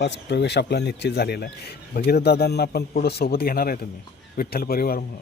पाच प्रवेश आपला निश्चित झालेला आहे. भगीरथदादांना आपण पुढं सोबत घेणार आहे तुम्ही विठ्ठल परिवार म्हणून.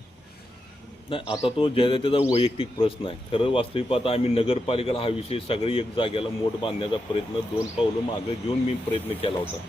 नाही आता तो ज्याचा त्याचा वैयक्तिक प्रश्न आहे. खरं वास्तविक पाहता आम्ही नगरपालिकेला हा विषय सगळी एक जागेला मोठ बांधण्याचा प्रयत्न दोन पावलं मागं घेऊन मी प्रयत्न केला होता.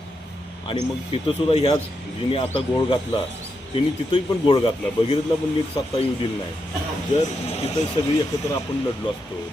आणि मग तिथं सुद्धा ह्याच जिने आता गोळ घातला त्यांनी तिथंही पण गोळ घातला. भगीरथला पण नीट सत्ता येऊ दिली नाही. जर तिथं सगळी एकत्र आपण लढलो असतो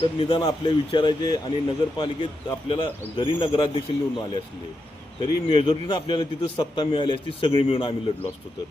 तर निदान आपल्या विचाराचे आणि नगरपालिकेत आपल्याला जरी नगराध्यक्ष निवडून आले असले तरी मेजॉरिटीनं आपल्याला तिथं सत्ता मिळाली असती सगळी मिळून आम्ही लढलो असतो तर.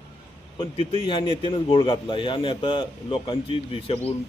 पण तिथंही ह्या नेत्यानंच गोळ घातला. ह्या नेता लोकांची दिशाभूल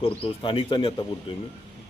करतो स्थानिकचा नेता बोलतोय मी.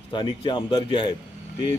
स्थानिकचे आमदार जे आहेत ते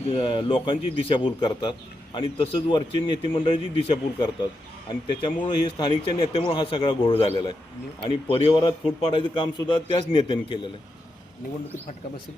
लोकांची दिशाभूल करतात आणि तसंच वरचे नेते मंडळाची दिशाभूल करतात. आणि त्याच्यामुळं हे स्थानिकच्या नेत्यामुळं हा सगळा घोळ झालेला आहे. आणि परिवारात फूट पाडायचं कामसुद्धा त्याच नेत्याने केलेलं आहे. निवडणुकीत फटका बसेल?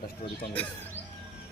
राष्ट्रवादी काँग्रेस.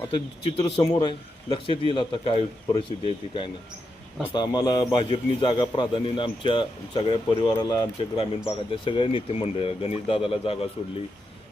आता चित्र समोर आहे. लक्षात येईल आता काय परिस्थिती आहे ती काय नाही. आता आम्हाला भाजपनी जागा प्राधान्याने आमच्या सगळ्या परिवाराला आमच्या ग्रामीण भागातल्या सगळ्या नेते मंडळ गणेश दादाला जागा सोडली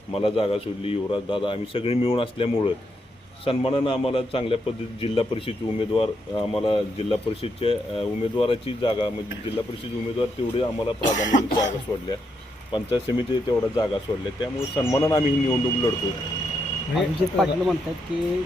मला जागा सोडली युवराज दादा आम्ही सगळे मिळून असल्यामुळं सन्मानानं आम्हाला चांगल्या पद्धती जिल्हा परिषदचे उमेदवार आम्हाला जिल्हा परिषदच्या उमेदवाराची जागा म्हणजे जिल्हा परिषद उमेदवार तेवढे आम्हाला प्राधान्याने जागा सोडल्या. पंचायत समिती तेवढ्या जागा सोडल्या. त्यामुळे सन्मानानं आम्ही ही निवडणूक लढतो. अभिजित पाटील म्हणतात की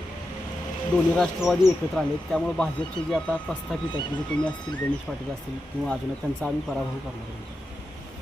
दोन्ही राष्ट्रवादी एकत्र आले त्यामुळे भाजपचे जे आता प्रस्थापित आहेत म्हणजे तुम्ही असतील गणेश पाटील असतील किंवा अजून त्यांचा आम्ही पराभव करणार आहोत.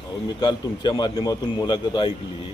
अहो मी काल तुमच्या माध्यमातून मुलाखत ऐकली.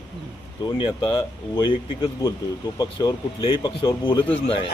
तो नेता वैयक्तिकच बोलतोय. तो पक्षावर कुठल्याही पक्षावर बोलतच नाही.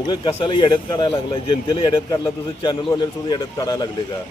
उगा कसाला येड्यात काढायला लागलाय? जनतेला येड्यात काढला तसं चॅनलवाल्याला सुद्धा येड्यात काढायला लागले का?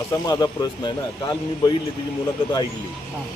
असा माझा प्रश्न आहे ना. काल मी बघितली तिची मुलाखत ऐकली.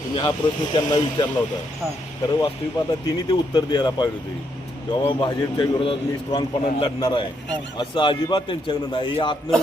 तुम्ही हा प्रश्न त्यांना विचारला होता. हां. खरं वास्तविक आता तिने ते उत्तर द्यायला पाहिजे होते. तेव्हा भाजपच्या विरोधात मी स्ट्रॉंगपणाने लढणार आहे. असं अजिबात त्यांच्याकडे नाही. हे आत्म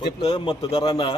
फक्त मतदारांना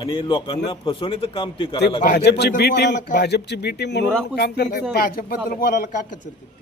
आणि लोकांना फसवण्याचं काम ते ते करायला लागले. भाजपची बी टीम भाजपची बी टीम म्हणून काम करतात? भाजपबद्दल बोलायला का कचरते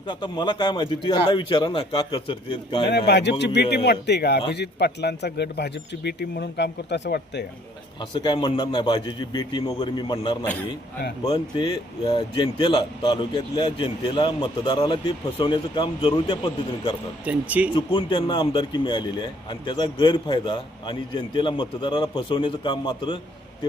मग आता मला काय माहिती ती यांना विचारा ना का कचरते काय नाही, नाही. नाही. भाजपची मग, बी टीम वाटते का? हा? अभिजित पाटलांचा गट भाजपची बी टीम म्हणून काम करतो असं वाटतंय का? असं काय म्हणणार नाही. भाजपची बी टीम वगैरे मी म्हणणार नाही. पण ते अं, जनतेला तालुक्यातल्या जनतेला मतदाराला ते फसवण्याचं काम जरूर त्या पद्धतीने करतात. त्यांची चुकून त्यांना आमदारकी मिळालेली आहे आणि त्याचा गैरफायदा आणि जनतेला मतदाराला फसवण्याचं काम मात्र ते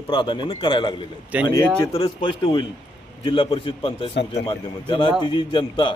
प्राधान्यानं करायला लागलेलं आहे. आणि हे चित्र स्पष्ट होईल. जिल्हा परिषद पंचायत समितीच्या माध्यमातून. त्याला तिची जनता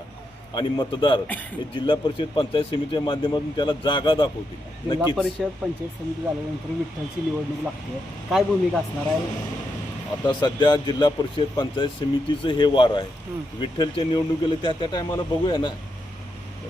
आणि मतदार हे जिल्हा परिषद पंचायत समितीच्या माध्यमातून त्याला जागा दाखवतील. जिल्हा नक्कीच. परिषद पंचायत समिती झाल्यानंतर विठ्ठलची निवडणूक लागते. काय भूमिका असणार आहे? आता सध्या जिल्हा परिषद पंचायत समितीचं हे वार आहे. विठ्ठलच्या निवडणुकीला त्या त्या टायमाला बघूया ना.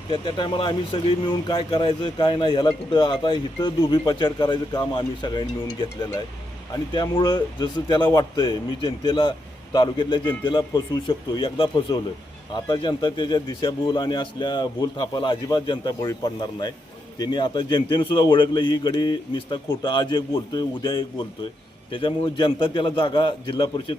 त्या त्या टायमाला आम्ही सगळे मिळून काय करायचं काय नाही ह्याला कुठं आता इथं दुभी पचार करायचं काम आम्ही सगळ्यांनी मिळून घेतलेलं आहे. आणि त्यामुळं जसं त्याला वाटतंय मी जनतेला तालुक्यातल्या जनतेला फसवू शकतो. एकदा फसवलं आता जनता त्याच्या दिशाभूल आणि असल्या भूल थापाला अजिबात जनता बळी पडणार नाही. त्यांनी आता जनतेनं सुद्धा ओळखलं ही गडी निस्ता खोटं आज एक बोलतोय उद्या एक बोलतोय. त्याच्यामुळे जनता त्याला जागा जिल्हा परिषद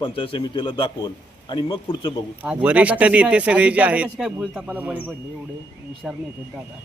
पंचायत समितीला दाखवल आणि मग पुढचं बघू. वरिष्ठ नेते सगळे जे आहेत- भूलतापाला बळी पडले? एवढे हुशार नेते दादा.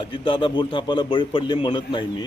अजितदादा भूलथापाला बळी पडले म्हणत नाही मी.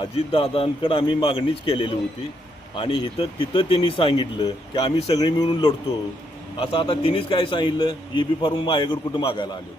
अजितदादांकडे आम्ही मागणीच केलेली होती. आणि इथं तिथं त्यांनी सांगितलं की आम्ही सगळे मिळून लढतो. असं आता तिनेच काय सांगितलं? ए बी फॉर्म माझ्याकडे कुठं मागायला आले?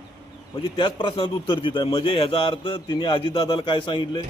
म्हणजे त्याच प्रश्नाचं उत्तर देत आहे. म्हणजे ह्याचा अर्थ तिने अजितदादाला काय सांगितलं?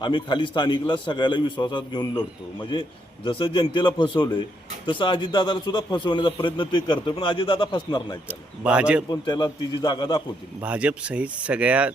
आम्ही खाली स्थानिकला सगळ्याला विश्वासात घेऊन लढतो. म्हणजे जसं जनतेला फसवलंय तसं अजितदादाला सुद्धा फसवण्याचा प्रयत्न ते करतो पण अजितदादा फसणार नाहीत त्याला. भाजप- पण त्याला तिची जागा दाखवतील. भाजप सहित सगळ्या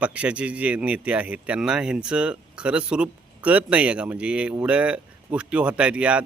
पक्षाचे जे नेते आहेत त्यांना ह्यांचं खरं स्वरूप कळत नाही आहे का? म्हणजे एवढ्या गोष्टी होत आहेत या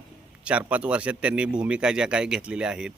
चार पाच वर्षात त्यांनी भूमिका ज्या काही घेतलेल्या आहेत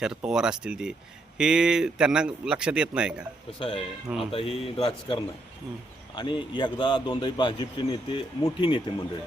शरद पवार असतील ते हे त्यांना लक्षात येत नाही का? कसं आहे आता ही राजकारण आहे. आणि एकदा दोनदा भाजपचे नेते मोठी नेते मंडळी.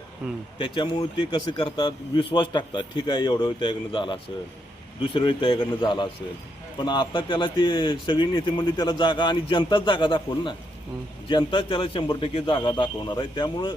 त्याच्यामुळे ते कसं करतात विश्वास टाकतात ठीक आहे एवढं वेळ त्याकडनं झाला असेल दुसऱ्या वेळी त्याकडनं झाला असेल पण आता त्याला ते सगळी नेते मंडळी त्याला जागा आणि जनताच जागा दाखवल ना. जनताच त्याला शंभर टक्के जागा दाखवणार आहे. त्यामुळं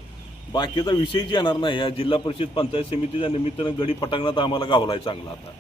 बाकीचा विषयच येणार नाही. या जिल्हा परिषद पंचायत समितीच्या निमित्तानं गडी फटांगणात आम्हाला गावलाय चांगला आता.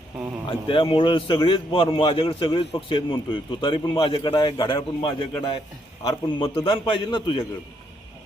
आणि त्यामुळं सगळेच माझ्याकडे सगळेच पक्ष आहेत म्हणतोय. तुतारी पण माझ्याकडे आहे घड्याळ पण माझ्याकडे आहे. अरे पण मतदान पाहिजे ना तुझ्याकडे.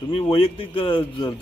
तुम्ही वैयक्तिक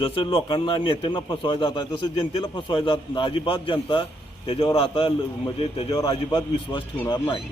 जसं लोकांना नेत्यांना फसवायला जात आहे तसं जनतेला फसवायला जात. अजिबात जनता त्याच्यावर आता म्हणजे त्याच्यावर अजिबात विश्वास ठेवणार नाही.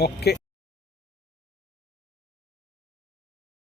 ओके.